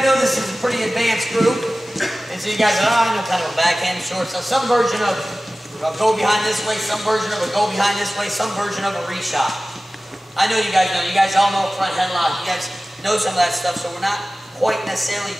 I know this is a pretty advanced group, and so you guys are, oh, I know kind of a backhand short, so some version of a go behind this way, some version of a go behind this way, some version of a reshot. I know you guys know, you guys all know front headlock, you guys know some of that stuff, so we're not quite necessarily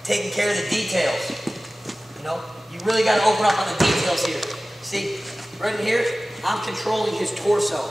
taking care of the details. You know, you really got to open up on the details here. See, right in here, I'm controlling his torso.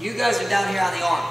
You guys are down here on the arm.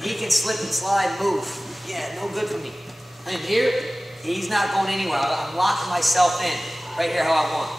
He can slip and slide, move. Yeah, no good for me. And here, he's not going anywhere. I'm locking myself in right here how I want.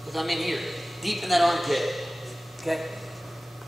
Because I'm in here, deep in that armpit. Okay?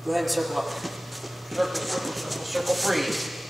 Go ahead and circle up. Circle, circle, circle, circle, freeze.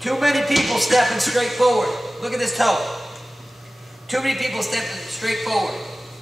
Too many people stepping straight forward. Look at this toe. Too many people stepping straight forward.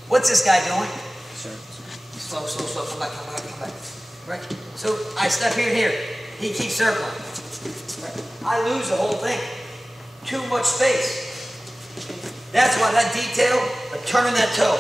What's this guy doing? Slow, slow, slow. Come back, come back, come back. Right? So I step here here. He keeps circling. I lose the whole thing. Too much space. That's why that detail of turning that toe,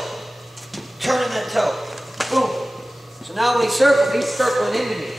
turning that toe, boom. So now when he circles, he's circling into me.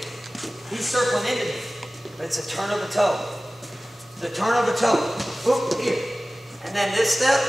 He's circling into me. But it's a turn of the toe. The turn of the toe. Boom, here. And then this step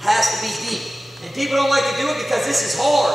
has to be deep. And people don't like to do it because this is hard.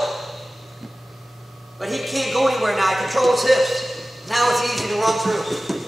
But he can't go anywhere now. I control his hips. Now it's easy to run through.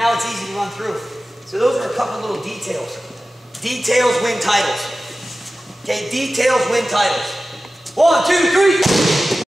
Now it's easy to run through. So those are a couple little details. Details win titles. Okay, details win titles. One, two, three.